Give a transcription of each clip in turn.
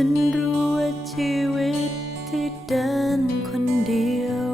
ฉันรู้ว่าชีวิตที่เดินคนเดียว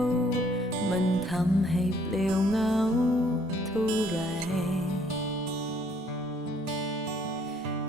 มันทำให้เปลี่ยวเงาเท่าไร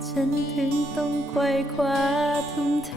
ฉันถึงต้องควยคว้าทุ่มเท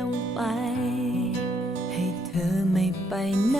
ลงไป ให้เธอไม่ไปไหน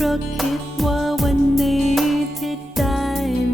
เพราะคิดว่าวันนี้ที่ได้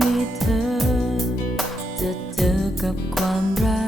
มีเธอ จะเจอกับความรั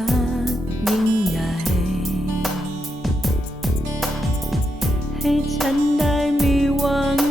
กยิ่งใหญ่ ให้ฉันได้มีหวัง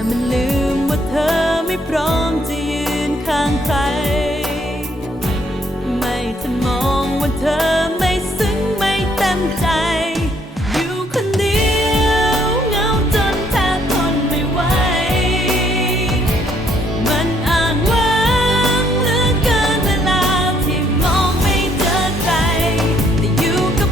I'm in family.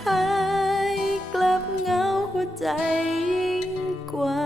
ท้ายกลับเงาหัวใจยิ่งกว่า